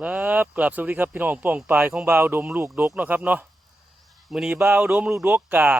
ครับกลับสวัสดีครับพี่น้องป้องปลายของบ่าวดมลูกดกนะครับเนาะมือนีบ่าวดมลูกดกกา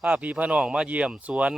พาพีพาน้องมาเยี่ยมสวน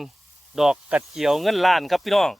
ดอกกระเจียวเงินล้านครับพี่น้อง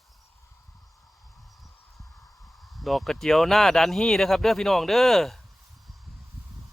ดอกกระเจียวหน้าดันฮี้นะครับเด้อพี่น้องเด้อ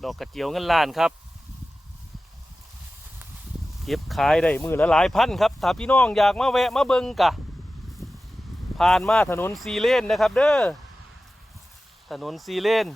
ดอกกระเจียวเงินล้านครับเก็บขายได้มือละหลายพันครับถ้าพี่น้องอยากมาแวะมาเบิงกะผ่านมาถนนซีเลนนะครับ เด้อ นนซีเลน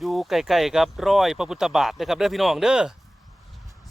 อยู่ใกล้ๆกับร้อยพระพุทธบาทนะครับเด้อพี่น้องเด้อ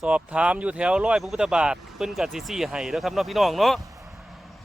สอบถามอยู่แถวร้อยพระพุทธบาทเพิ่นกัดซีซี่ให้เด้อครับเนาะพี่น้องเนาะ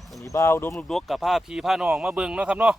วันนี้บ่าวดมลูกดกกับผ้าพีผ้าน้องมาเบิ่งเนาะครับเนาะ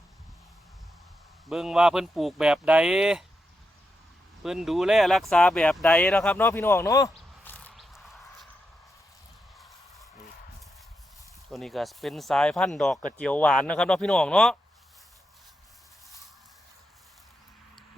เบิ่งว่าเพิ่นปลูกแบบใด เพิ่นดูแลรักษาแบบใดนะครับเนาะพี่น้องเนาะตัวนี้ก็เป็นสายพันธุ์ดอกกระเจียวหวานนะครับเนาะพี่น้องเนาะ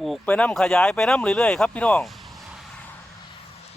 ปลูกไปน้ำขยายไปน้ำเรื่อยๆครับพี่น้อง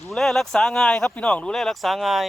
ดูแลรักษาง่ายครับพี่น้องดูแลรักษาง่าย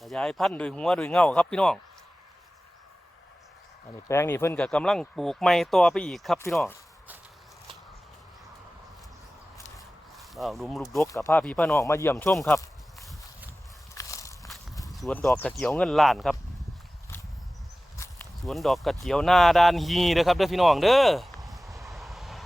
ขยายพันธุ์โดยหัวโดยเงาครับพี่น้อง อันนี้แปลงนี้เพิ่นก็กำลังปลูกใหม่ต่อไปอีกครับพี่น้องเอาดุมลูกดกกับผ้าพี่พ่อน้องมาเยี่ยมชมครับสวนดอกกระเจียวเงินล้านครับ สวนดอกกระเจียวหน้าด้านฮีนะครับเด้อพี่น้องเด้อ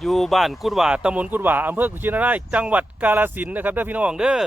อยู่บ้านกุดหว่าตำบลกุดหว่าอำเภอกุชินารายจังหวัดกาฬสินธุ์นะครับเด้อพี่น้องเด้อ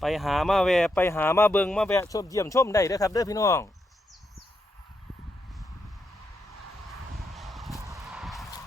ไปหามาแวะไปหามาเบิงมาแวะชมเยี่ยมชมได้เด้อครับเด้อพี่น้อง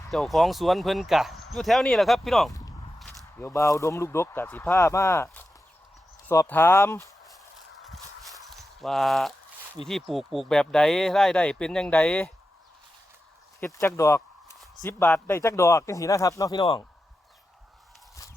เจ้าของสวนเพิ่นกะ อยู่แถวนี้แหละครับพี่น้องเดี๋ยวเบาดมลูกดกกะสิผ้ามาสอบถาม ว่าวิธีปลูกปลูกแบบใดไร่ได้เป็นยังไงเฮ็ดจักดอก สิบบาทได้จักดอกจังสีนะครับน้องพี่น้อง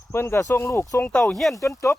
เพิ่นก็ส่งลูกส่งเต้าเฮี้ยนจนจบ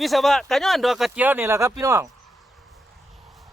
วิศวะกระย้อนดอกกระเจียวนี่แหละครับพี่น้อง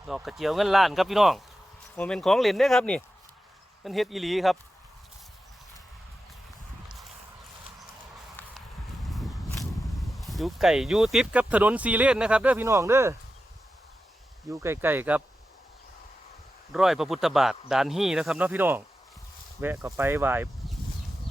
ดอกกระเจียวเงินล้านครับพี่น้องมันเป็นของเล่นเด้อครับนี่มันเฮ็ดอีหลีครับอยู่ไก่อยู่ติดกับถนนซีเลนนะครับเด้อพี่น้องเด้ออยู่ใกล้ๆกับร้อยพระพุทธบาทด่านฮี่นะครับเนาะพี่น้อง แวะก็ไปไหว้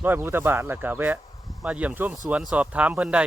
ร้อยพุทธบาทแล้วก็แวะ มาเยี่ยมชมสวนสอบถามเพิ่นได้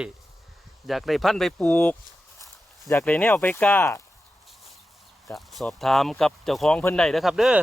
อยากได้พันธุ์ไปปลูก อยากได้แนวไปกล้าก็สอบถามกับเจ้าของเพิ่นได้นะครับ เด้อ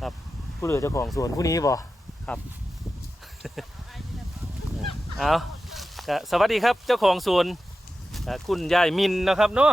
ครับผู้เหลือเจ้าของสวนผู้นี้บ่ครับเอาสวัสดีครับเจ้าของสวนคุณยายมินนะครับเนาะ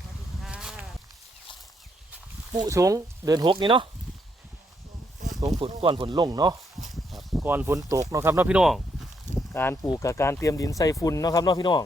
สวัสดีค่ะ ปุชงเดือนหกนี่เนาะสงฝนก่อนฝนลงเนาะก่อนฝนตกเนาะครับเนาะพี่น้อง การปลูกกับการเตรียมดินใส่ฝุ่นเนาะครับเนาะพี่น้อง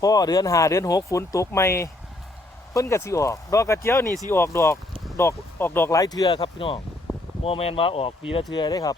พ่อเดือนหาเดือนหกฝนตกใหม่เพิ่นก็สิออก ดอกกระเจียวนี่สิออกดอกดอกออกดอกหลายเทือครับพี่น้องโมแมนว่าออกปีละเทือได้ครับ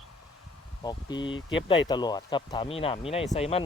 ออกปีเก็บได้ตลอดครับถามีน้ำมีในใส่มัน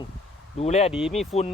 ดูแลดีมีฝุ่น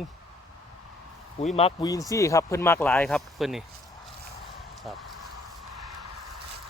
ปุ๋ยมักปุ๋ยอินทรีย์ครับเพิ่นมักหลายครับเพิ่นนี่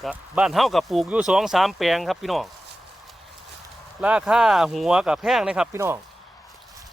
ก็บ้านเฮากับปลูกอยู่สองสามแปลงครับพี่น้อง ราคาหัวกับแพงนะครับพี่น้อง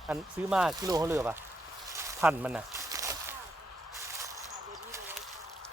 อันซื้อมากิโลเขาเลือกปะพันมันนะ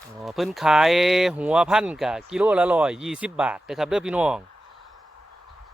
อ๋อเพิ่นขายหัวพันกับกิโลละร้อยยี่สิบบาทนะครับเด้อพี่น้อง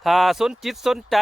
ถ้าสนจิตสนใจ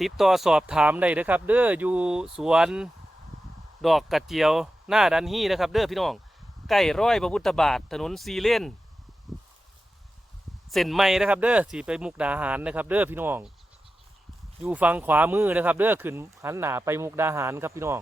ติดต่อสอบถามได้นะครับ เด้ออยู่สวนดอกกระเจียวหน้าดันฮีนะครับ เด้อพี่น้อง ใกล้ร้อยพระพุทธบาท ถนนซีเลนเส้นใหม่นะครับ เด้อสีไปมุกดาหารนะครับ เด้อพี่น้อง อยู่ฝั่งขวามือนะครับ เด้อขึ้นหันหน้าไปมุกดาหารครับพี่น้อง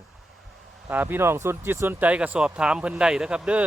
ถ้าพี่น้องสนจิตสนใจก็สอบถามเพิ่นได้นะครับ เด้อ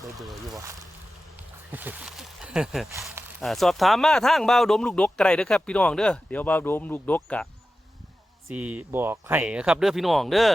ได้เบอร์อยู่บ่อ่าสอบถามมาทางเบาดมลูกดกได้เด้อครับพี่น้องเด้อเดี๋ยวเบาดมลูกดกกะสีบอกให้นะครับ เด้อพี่น้องเด้อ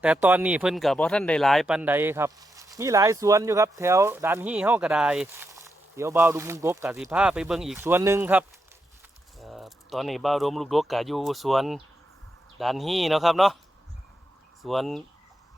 แต่ตอนนี้เพิ่นกับบ่ท่านได้หลายปันใดครับ มีหลายสวนอยู่ครับ แถวด่านฮี่เฮาก็ไดเดี๋ยวเบาวดุมลูกดกกะสิพาไปเบิ่งอีกสวนหนึ่งครับออตอนนี้เบาวดุมลูกดกกะอยู่สวนด่านฮี่เนาะครับเนาะสวน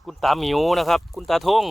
คุณตาหมิวนะครับ คุณตาทง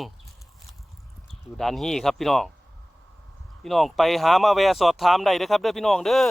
อยู่ด่านฮี่ครับพี่น้องพี่น้องไปหามาแวะสอบถามได้เด้อครับเด้อพี่น้องเด้อ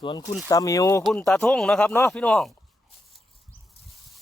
สวนคุณตาหมิวคุณตาทงนะครับเนาะพี่น้อง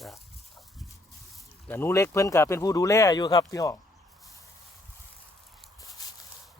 จ้ะ แต่นูเล็กเพิ่อนก็เป็นผู้ดูแลอยู่ครับพี่น้อง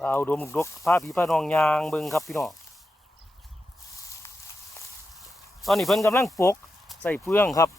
บ่าดมดกพาพี่พานองยางเบิงครับพี่น้องตอนนี้เพิ่อนกำลังปกใส่เฟืองครับ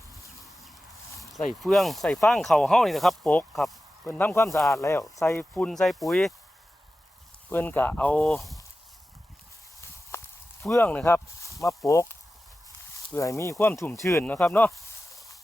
ใส่เฟืองใส่ฟางเข่าเฮานี่นะครับปกครับเพิ่อนทำความสะอาดแล้ว ใส่ฝุ่นใส่ปุ๋ย เพิ่อนก็เอา เฟืองนะครับ มาปกเพื่อให้มีความชุ่มชื้นนะครับเนาะ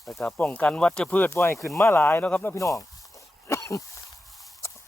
แล้วก็ป้องกันวัชพืชบ่ให้ขึ้นมาหลายนะครับนาะพี่น้อง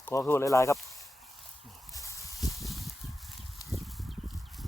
ขอโทษหลายๆครับ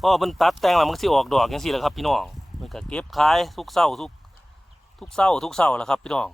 พ่อเพิ่นตัดแตงแล้วมันก็สิออกดอกจังซี่แหละครับ พี่น้องมันก็เก็บขายทุกเช้าทุกทุกเช้าทุกเช้าแหละครับ พี่น้อง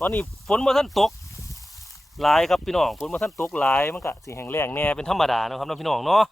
ตอนนี้ฝนมาท่านตกหลายครับพี่น้องฝนมาท่านตกหลายมันก็สิแห้งแล้งแน่เป็นธรรมดานะครับเนาะพี่น้องเนาะ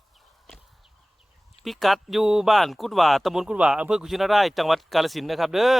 พิกัดอยู่บ้านกุดหว่าตำบลกุดหว่าอำเภอกุชินารายจังหวัดกาฬสินธุ์นะครับ เด้อ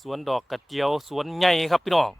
สวนดอกกระเจียวสวนใหญ่ครับพี่น้อง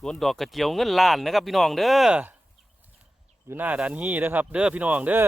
สวนดอกกระเจียวเงินล้านนะครับ พี่น้องเด้ออยู่หน้าด้านฮีนะครับ เด้อพี่น้องเด้อ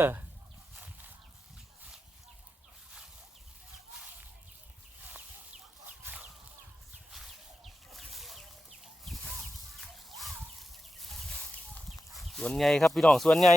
สวนใหญ่ครับพี่น้องสวนใหญ่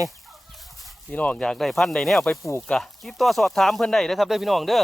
พี่น้องอยากได้พันธุ์ใดแนวไปปลูกกะติดต่อสอบถามเพิ่อนได้นะครับเด้อพี่น้องเด้อ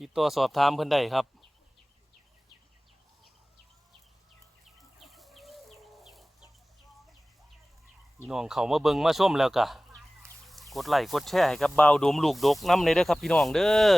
ติดต่อสอบถามเพิ่อนได้ครับพี่น้องเขามาเบิ่งมาชมแล้วกะกดไลค์กดแชร์ให้กับเบาวดมลูกดกน้ำเลยเด้อครับ พี่น้องเด้อ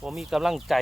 ผมมีกำลังใจ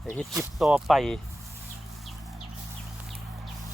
ให้เฮ็ดคลิปต่อไป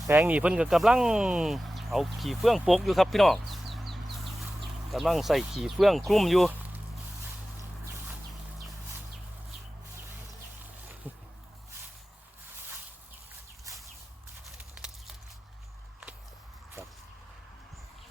แปลงนี้เพิ่นก็กำลังเอาขี่เฟื่องปกอยู่ครับพี่น้อง กำลังใส่ขี่เฟื่องคลุ้มอยู่ครับ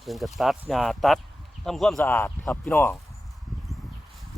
เป็นกระตัดหญ้าตัดทำความสะอาดครับพี่น้อง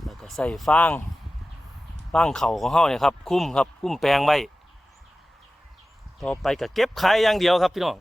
แล้วก็ใส่ฟางฟางเข่าของเฮาเนี่ยครับคุ้มครับคุ้มแปลงไว้ต่อไปก็เก็บขายอย่างเดียวครับพี่น้อง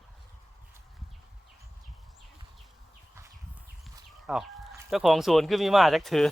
เจ้าของสวนก็มีมาจากเถือ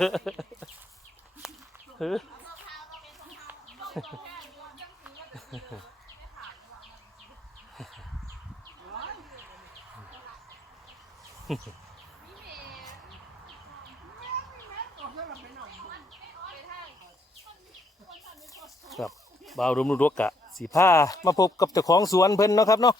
ครับบ่าวรุมรุดกกะสีผ้ามาพบกับเจ้าของสวนเพิ่นเนาะครับเนาะ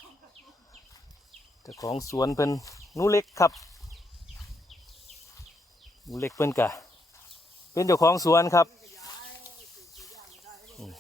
เจ้าของสวนเพิ่นนูเล็กครับ เล็กเพิ่นกะเป็นเจ้าของสวนครับอืม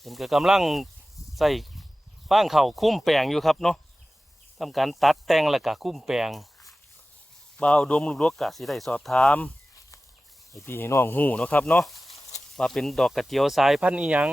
เป็นก็กำลังใส่ฟางเข่าคุ้มแปลงอยู่ครับเนาะทำการตัดแต่งแล้วก็คุ้มแปลงบ่าวดมลูกดวกกะสิได้สอบถามให้พี่ให้น้องหูเนาะครับเนาะว่าเป็นดอกกระเจียวสายพันธุ์อีหยัง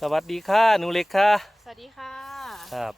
สวัสดีค่ะหนูเล็กค่ะสวัสดีค่ะครับ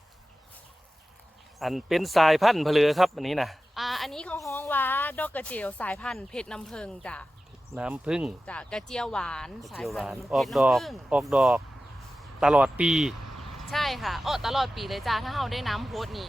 อันเป็นสายพันธุ์เพลือครับ อันนี้นะอ่า อันนี้เขาฮ้องว่าดอกกระเจียวสายพันธุ์เพชรน้ำผึ้งจ้ะน้ำพึ่งจ้ะกระเจียวหวานกระสาเจียยวหพัวานนธุ์ออกเพชรดอกน้ำผึ้งออกดอกตลอดปี ใช่ค่ะออกตลอดปีเลยจ้ะถ้าเราได้น้ำโพดนี่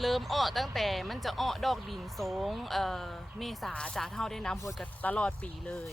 เริ่มออกตั้งแต่มันจะออกดอกดินสงเอ่อเมษาจ้ะถ้าเราได้น้ำโพดกันตลอดปีเลย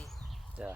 จะ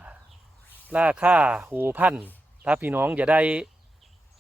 ราคาหูพันธุ์ถ้าพี่น้องอย่าได้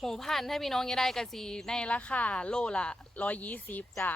หูพันธุ์ถ้าพี่น้องอยากได้กะสีในราคาโลละร้อยยี่สิบจ้ะ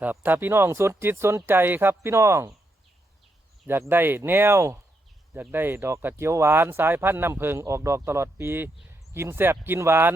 ครับถ้าพี่น้องสนจิตสนใจครับพี่น้อง อยากได้แนว อยากได้ดอกกระเจียวหวานสายพันธุ์น้ำเพิงออกดอกตลอดปี กินแซบกินหวาน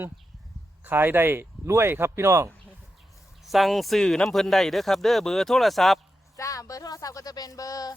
ขายได้รวยครับพี่น้อง สั่งซื้อน้ำเพิ่นได้เด้อครับ เด้อเบอร์โทรศัพท์จ้าเบอร์โทรศัพท์ก็จะเป็นเบอร์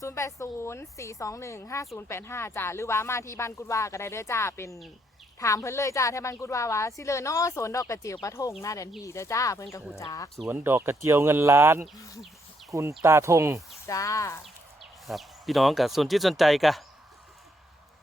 0 8 0 4 2 1 5 0 8 5จ้าหรือว่ามาที่บ้านกุดว่าก็ได้เด้อจ้าเป็น ถามเพิ่นเลยจ้าที่บ้านกุดว่าว่าสิเลยเนาะสวนดอกกระเจียวปะทงหน้าแดนทีเด้อจ้าเพิ่นกับฮูจักสวนดอกกระเจียวเงินล้าน คุณตาทงจ้าครับพี่น้องกับสนจิตสนใจกะ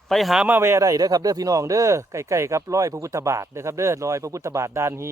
ไปหามาแวะได้เด้อครับเด้อพี่น้องเด้อใกล้ๆกับร้อยพระพุทธบาทเด้อครับเด้อร้อยพระพุทธบาทด้านฮี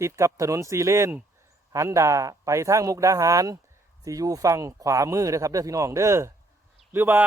ติดกับถนนซีเลนหันดาไปทางมุกดาหารสีอยู่ฝั่งขวามือเด้อครับเด้อพี่น้องเด้อหรือว่า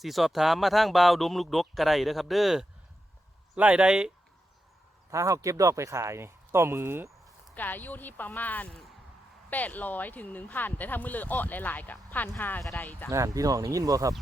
สีสอบถามมาทางบาวดมลูกดกก็ได้เด้อครับเด้อ ไล่ได้ ถ้าเฮาเก็บดอกไปขายนี่ต่อมือ กะอยู่ที่ประมาณ800ถึง1,000แต่ถ้ามือเลยอ้อหลายๆกับ1,500ก็ได้จ้ะงานพี่น้องนี่ยินบ่ครับ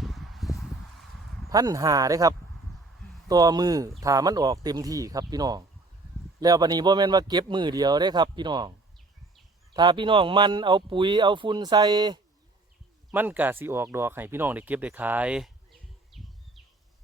พันหาได้อครับต่อมือถ้ามันออกเต็มที่ครับพี่น้อง แล้วบันนี้บ่แม่นว่าเก็บมือเดียวได้ครับ พี่น้องถ้าพี่น้องมันเอาปุ๋ยเอาฝุ่นใส่มันกะสิออกดอกให้พี่น้องได้เก็บได้ขาย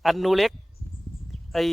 อันนูเล็ก ไอ้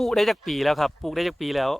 ปลูกได้จักปีแล้วครับปลูกได้จักปีแล้ว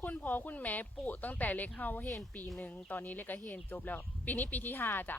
คุณพ่อคุณแม่ปลูกตั้งแต่เล็กเฮาเห็นปีหนึ่งตอนนี้เล็กก็เห็นจบแล้ว ปีนี้ปีที่ห้าจ้ะ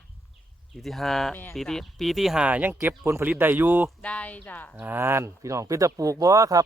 ปีที่ห้าแม่นปีที่จ้ะ ปีที่ห้ายังเก็บผลผลิตได้อยู่ได้จ้ะอ่านพี่น้องเป็นตะปลูกบ่ครับ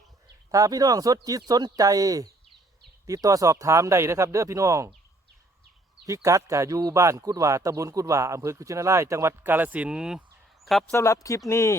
ถ้าพี่น้องสนจิตสนใจ ติดต่อสอบถามได้นะครับ เด้อพี่น้องพิกัดกะอยู่บ้านกุดว่าตำบลกุดว่าอำเภอกุชินารายจังหวัดกาฬสินธุ์ครับสำหรับคลิปนี้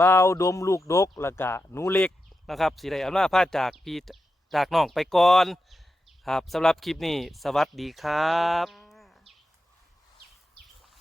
บ่าวดมลูกดกแล้วก็หนูเล็ก นะครับสีได้อำนาจพาจากพี่จากน้องไปก่อนครับสำหรับคลิปนี้สวัสดีครับ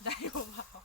ได้ยูเปล่า